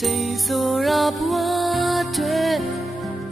ချိန်ဆိုရာဘွားတွေ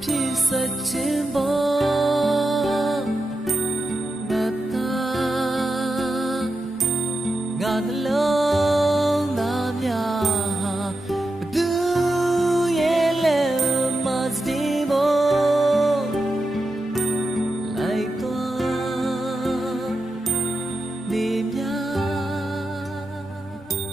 ပြည့်စက်ခြင်းပေါ်မတငါနှလုံး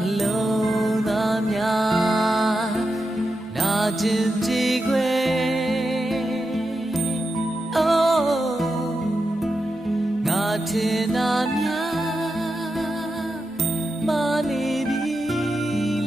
နှလုံးသားများနာကျင်ကြည်ခွေ Oh ငါထင်နာများမာနေပြီ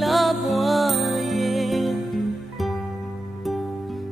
လားဘွားရဲ့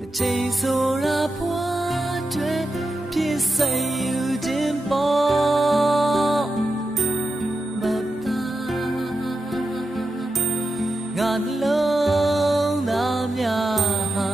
အချိန်ဆိုရာဘွားတွေပြည့်စုံ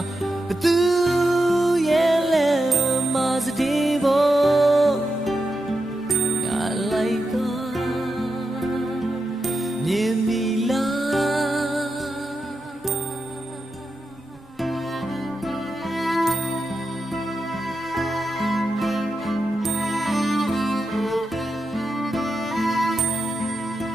啊。